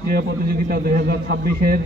ক্রীড়া প্রতিযোগিতা দুই হাজার ছাব্বিশের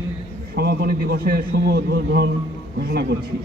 সমাপনী দিবসের শুভ উদ্বোধন ঘোষণা করছি।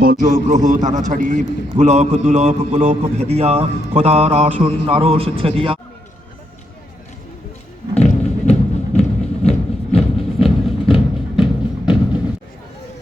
বজ্রগ্রহ তারা ছাড়ি গুলক দুলক গোলক ভেদিয়া খোদার আসন আরস ছেদিয়া।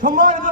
সম্মানিত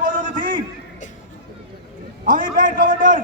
हमें बैंड कमांडर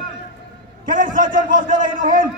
खेले सर्जन बस दे रही नोहेल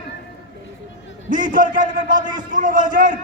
नीचर कैंड में बात नहीं स्कूल और रजर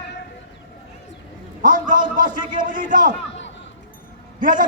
हम दाउद बस चेक किया मुझे इतना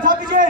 था पीछे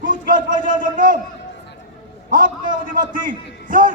कुछ गलत बजा जमना आप में अधिमत्ती सर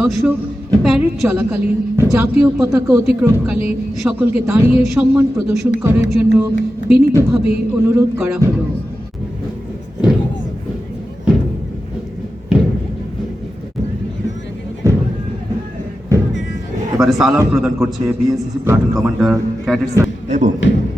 দর্শক প্যারেড চলাকালীন জাতীয় পতাকা অতিক্রমকালে সকলকে দাঁড়িয়ে সম্মান প্রদর্শন করার জন্য বিনীতভাবে অনুরোধ করা হলো। এবারে সালাম প্রদান করছে বিএনসিসি প্লাটুন কমান্ডার ক্যাডেট এবং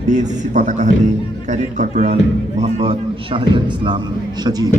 বিএনসিসি পতাকা হাতে ক্যাডেট কর্পোরাল মোহাম্মদ শাহজাদ ইসলাম সজীব।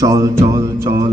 চল চল চল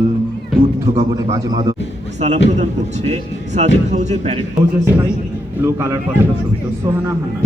ঊর্ধ্ব গগনে বাজে মাদক। সালাম প্রদান করছে সাজেক হাউজের প্যারেড। হাউজের স্থায়ী ব্লু কালার পতাকা শোভিত সোহানা হান্না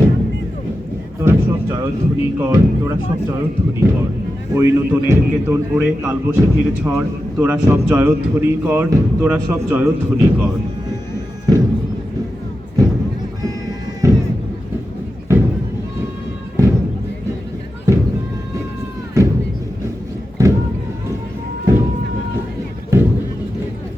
তোরা সব জয়ধ্বনি কর, তোরা সব জয়ধ্বনি কর। ওই নতুনের কেতন ওড়ে কালবৈশাখীর ঝড়, তোরা সব জয়ধ্বনি কর, তোরা সব জয়ধ্বনি কর।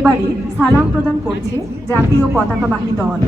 এবারে সালাম প্রদান করছে জাতীয় পতাকাবাহী দল।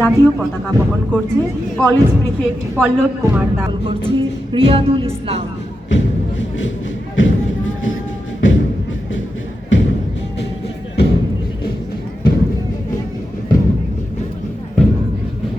জাতীয় পতাকা বহন করছে কলেজ প্রিফেক্ট পল্লব কুমার দান করছে রিয়াদুল ইসলাম।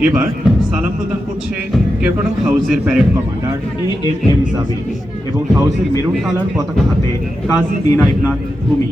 এবার সালাম প্রদান করছে কেকড়ক হাউসের parade commander A L M Jabir এবং হাউসের মেরুন কালার পতাকা হাতে কাজী বিন আইবনাথ ভূমি।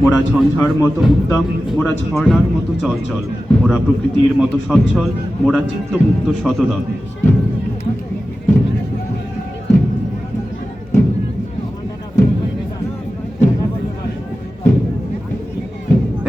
মোরা ঝঞ্ঝার মতো উদ্দাম মোরা ঝর্ণার মতো চঞ্চল মোরা প্রকৃতির মতো সচ্ছল মোরা চিত্তমুক্ত শতদল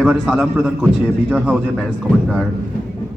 এবারে সালাম প্রদান করছে বিজয় হাউজের প্যারিস কমান্ডার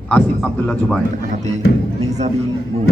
আসিফ আবদুল্লাহ জুবাই হাতে মেহজাবি মুখ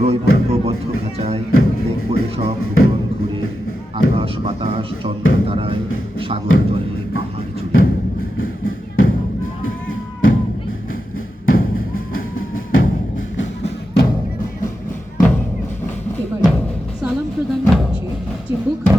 রৈবদ্ধ খাঁচায় দেখব সব ভুবন ঘুরে আকাশ বাতাস চন্দ্র book.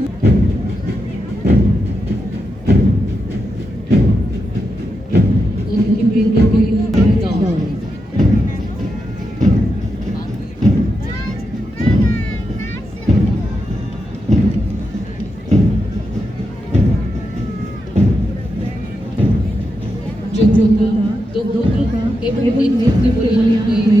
দক্ষতা এবং নেতৃত্ববানী হয়ে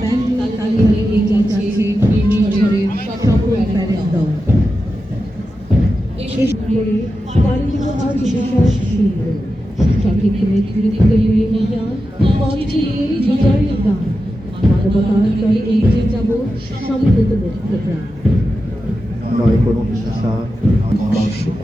ব্যান্ড তালিকা এগিয়ে যাচ্ছে নির্ঝরের সকল প্যারেড দল। শেষ করে পালিত আজ শিল্প সঠিক নেতৃত্ব নিয়ে নিয়ে মঞ্চে নিয়ে বিজয়ের মানবতার জয় এগিয়ে যাব সমবেত বক্তব্য নয় কোনো সুখ